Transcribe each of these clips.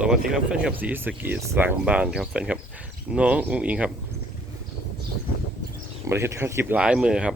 สวัสดีครับแฟนคลับสีสะเกีสร้างบ้านครับแฟนครับ น้องอุ้งอิงครับบริเทศข้าคลิปหลายมือครับ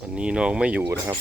วันนี้น้องไม่อยู่นะครับ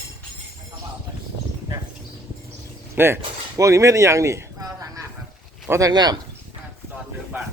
แน่พวกนี้ไม่ได้ยังนี่เอาทางหน้าครับเอาทางน้ตอนเดินบ้าน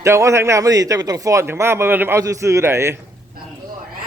ำเจ้าว่าทางน้ำมันนี่เจ้าก็ต้องฟ้อนถึงมามันเอาซื่อๆไหน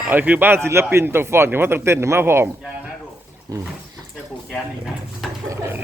อันคือบ้านศิลปินต้องฟ้อนถึงว่าต้องเต้นถึงมาพร้อมยานะดูอืมจะปลูกแกนอีกนะ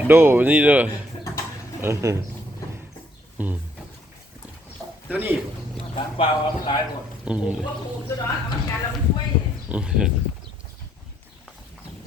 โดนี่เด้อเอออืมตัวนี้ทางเปล่าเอามันหลายหมดอืม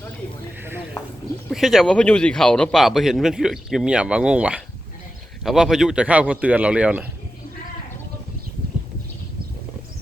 ตัวนี้หมดนี่ตัวน้องหมูไม่แค่จะว่าพายุสีเข่าเนาะป่าไปเห็นมันคือเงียบๆว่างงว่ะคำว่าพายุจะเข้าเขาเตือนเราแล้วนะ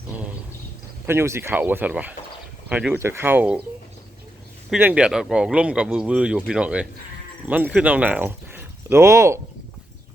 อืมพายุสีเข่าว่าสัตว์วะพายุจะเข้า คือยังแดดออกออกล่มกับวือๆอยู่พี่น้องเอ้ยมันขึ้นหนาวหนาวๆโด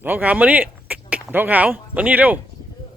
ท้องขาวมานี่ท้องขาวมานี่เร็ว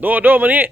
โดโดมานี่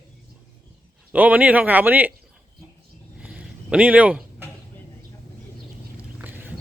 โดมานี่ท้องขาวมานี่มานี่เร็ว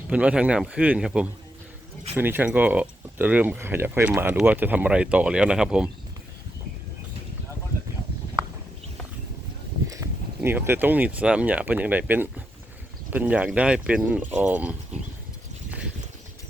เพิ่นว่าทางน้ำขึ้นครับผมช่วงนี้ช่างก็จะเริ่มขยับค่อยมาดูว่าจะทำอะไรต่อแล้วนะครับผม นี่ครับแต่ต้องนี่สนามหญ้าเป็นอย่างไรเป็น เป็นอยากได้เป็นออม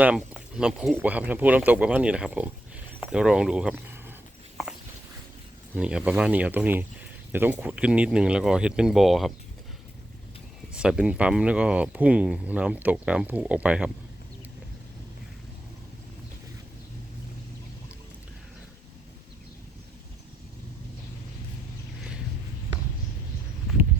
น้ำน้ำพุครับน้ำพุน้ำตกประมาณนี้นะครับ ผมเดี๋ยวลองดูครับ นี่ครับประมาณนี้ครับตรงนี้เดี๋ยวต้องขุดขึ้นนิดนึงแล้วก็เฮ็ดเป็นบ่อครับ ใส่เป็นปั๊มแล้วก็พุ่งน้ำตกน้ำพุ่งออกไปครับ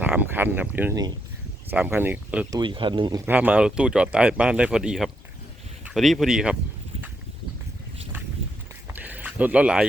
สามคันครับอยู่นี่สามคันอีกรถตู้อีกคันหนึ่งถ้ามารถตู้จอดใต้บ้านได้พอดีครับ พอดีพอดีครับรถเราหลาย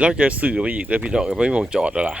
เราจะสื่อไปอีกเลยพี่น้องไม่มองจอดแล้วล่ะ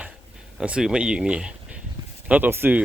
อันซื้อมาอีกนี่เราต้องซื้อ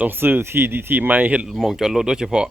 ต้องซื้อที่ดีที่ไม่เฮ็ดหมองจอดรถโดยเฉพาะ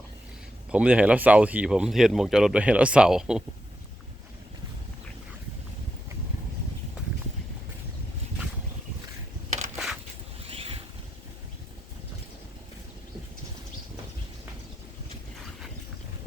ผมจะให้เราเสาทีผมเฮ็ดหมองจอดรถไว้ให้เราเสา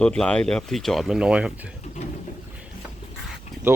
รถหลายเลยครับที่จอดมันน้อยครับโด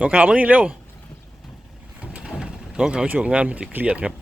น้องขาวมานี่เร็วน้องขาวช่วงงานมันจะเครียดครับ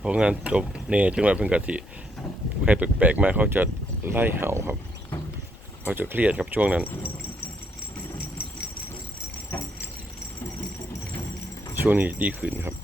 พองานจบเนจังหวัดเพิ่งกะทิใครแปลกๆมาเขาจะไล่เห่าครับ เขาจะเครียดครับช่วงนั้น ช่วงนี้ดีขึ้นครับ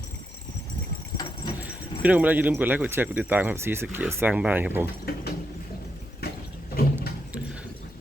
พี่น้องมาแล้อย่าลืมกดไลค์กดแชร์กดติดตามครับสีสเกียสร้างบ้านครับผม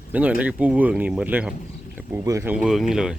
ไม่หน่อยแล้วจะปูเวิร์กนี่หมดเลยครับจะปูเวิร์กทั้งเวิร์กนี่เลย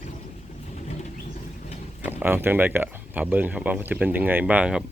ครับเอาจังใดกะผ่าเบิ้งครับว่าจะเป็นยังไงบ้างครับ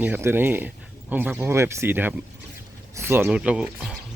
นี่ครับตัวนี้ห้องพักพ่อแม่สีนะครับสอนนุชเรา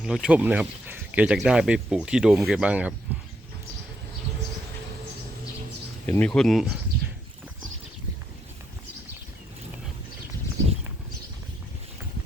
เราชมนะครับแกอยากได้ไปปลูกที่โดมแกบ้างครับ เห็นมีคน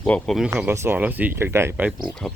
บอกผมมีความว่าสอนแล้วสิอยากได้ไปปลูกครับ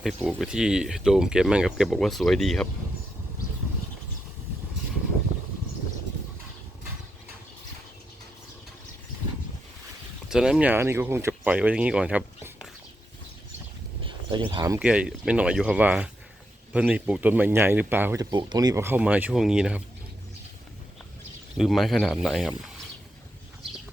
ไปปลูกไปที่โดมแกมั่งครับแกบอกว่าสวยดีครับ สนามหญ้านี่ก็คงจะปล่อยไว้อย่างนี้ก่อนครับเราจะถามแกไม่หน่อยอยู่ครับว่า เพิ่นนี่ปลูกต้นไม้ใหญ่หรือเปล่าเขาจะปลูกตรงนี้พอเข้ามาช่วงนี้นะครับหรือไม้ขนาดไหนครับ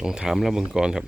ต้องถามแล้วมังกรครับ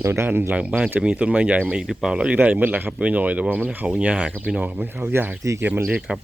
แล้วด้านหลังบ้านจะมีต้นไม้ใหญ่มาอีกหรือเปล่าเราจะได้เมื่อไหร่ครับไม่น้อยแต่ว่ามันเขายากครับพี่น้องมันเข้ายากที่แกมันเล็กครับ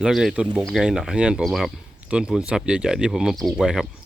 แล้วก็ไอ้ต้นบกใหญ่หนาเงี้ยผมครับ ต้นพูนซับใหญ่ๆที่ผมมาปลูกไว้ครับ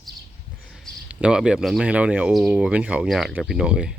แล้วเอาแบบนั้นไม่ให้เราเนี่ยโอ้เป็นเขายากแล้วพี่น้องเอ้ย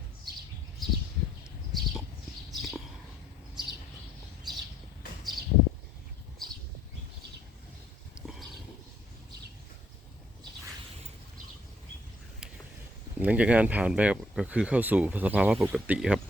หลังจากงานผ่านไปก็คือเข้าสู่สภาวะปกติครับ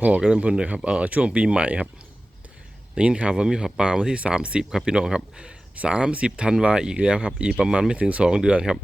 พอกันเป็นพนเลยครับเอ่อช่วงปีใหม่ครับได้ยินข่าวว่ามีผับปลาวันที่ 30 ครับพี่น้องครับ 30ธันวาอีกแล้วครับ อีกประมาณไม่ถึง 2 เดือนครับ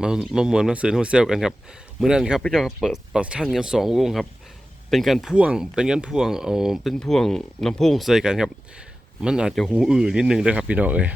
มามามวนมาซื้อโฮเซลกันครับเมื่อนั้นครับพี่เจ้าครับเปิดปัดชั่นกันสองวงครับ เป็นการพ่วงเป็นการพ่วงเอาเป็นพ่วงน้ำพุ่งใส่กันครับ มันอาจจะหูอื้อนิดนึงด้วยครับพี่น้องเอ้ย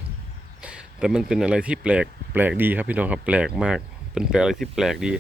แต่มันเป็นอะไรที่แปลกแปลกดีครับพี่น้องครับแปลกมาก เป็นแปลกอะไรที่แปลกดี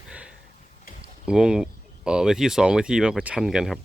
วงเออเวทีสองเวทีมาประชันกันครับ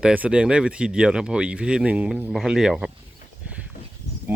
แต่แสดงได้เวทีเดียวนะครับพออีกเวทีหนึ่งมันมาเลี้ยวครับ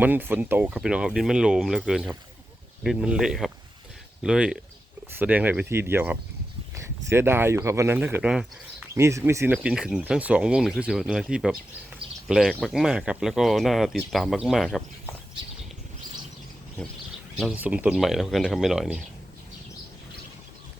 มันฝนตกครับพี่น้องครับดินมันโลมเหลือเกินครับดินมันเละครับ เลยแสดงได้เวทีเดียวครับ เสียดายอยู่ครับวันนั้นถ้าเกิดว่ามีมีศิลปินขึ้นทั้งสองวงนี่คือสิ่งอะไรที่แบบแปลกมากๆครับ แล้วก็น่าติดตามมากๆครับครับเราสมต้นใหม่แล้วกันนะครับไม่หน่อยนี่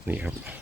นี่ครับ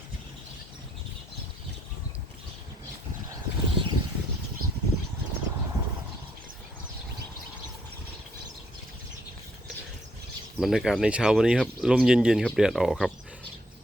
บรรยากาศในเช้าวันนี้ครับลมเย็นๆครับแดดออกครับ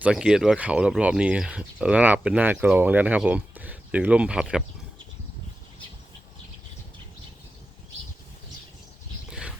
สังเกตว่าเขารอบๆนี้ระดับเป็นหน้ากรองแล้วนะครับ ผมถึงลมพัดครับ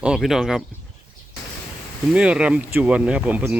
อ๋อพี่น้องครับ คุณแม่รำจวนนะครับ ผมเพิ่น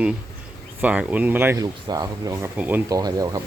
ฝากโอนมาไล่ให้ลูกสาวครับพี่น้องครับ ผมโอนต่อให้แล้วครับ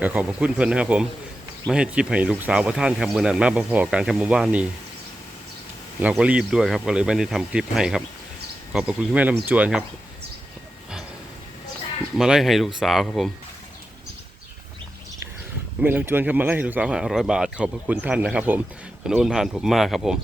ก็ขอบพระคุณเพิ่นนะครับ ผมไม่ให้ทิปให้ลูกสาวประท่านครับเมื่อนั้นมาประพอการคำเมื่อวานนี้ เราก็รีบด้วยครับ ก็เลยไม่ได้ทำคลิปให้ครับ ขอบพระคุณคุณแม่ลำจวนครับ มาไล่ให้ลูกสาวครับผมคุณแม่ลำจวนครับมาไล่ให้ลูกสาวห้าร้อยบาท ขอบพระคุณท่านนะครับผมมันโอนผ่านผมมาครับผม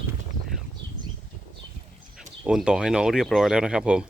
โอนต่อให้น้องเรียบร้อยแล้วนะครับ ผม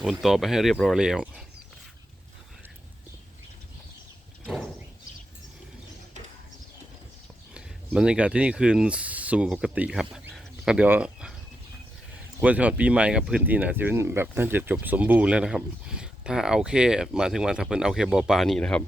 โอนต่อไปให้เรียบร้อยแล้วบรรยากาศที่นี่คืน สู่ปกติครับ ก็เดี๋ยวกวนจังหวัดปีใหม่ครับพื้นที่นะจะเป็นแบบน่านจะจบสมบูรณ์แล้วนะครับ ถ้าเอาแค่มาถึงวันถ้าเพิ่นเอาแค่บ่อปลานี่นะครับ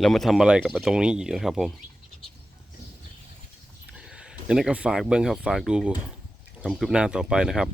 แล้วมาทำอะไรกับตรงนี้อีกนะครับ ผมยังไงก็ฝากเบิ้งครับฝากดูความคืบหน้าต่อไปนะครับ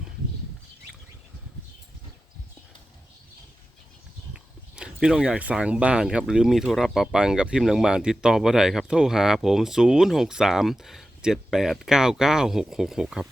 พี่น้องอยากสร้างบ้านครับ หรือมีโทรศัพท์ปะปังกับทีมหลังบ้านติดต่อบ่ได้ครับ โทรหาผม 0 6 3 7 8 9 9 6 6 6ครับ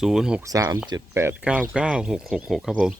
0 6 3 7 8 9 9 6 6 6ครับผม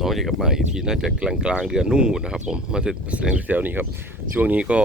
น้องจะกลับมาอีกทีน่าจะกลางกลางเดือนนู่นนะครับ ผมมาแสดงแถวนี้ครับ ช่วงนี้ก็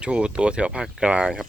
โชว์ตัวแถวภาคกลางครับ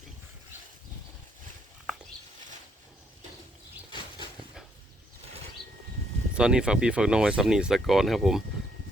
ตอนนี้ฝากพี่ฝากน้องไว้สำนีสกอนครับผม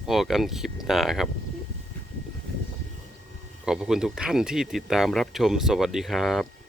พอกันคลิปหนาครับ อบพระคุณทุกท่านที่ติดตามรับชมสวัสดีครับ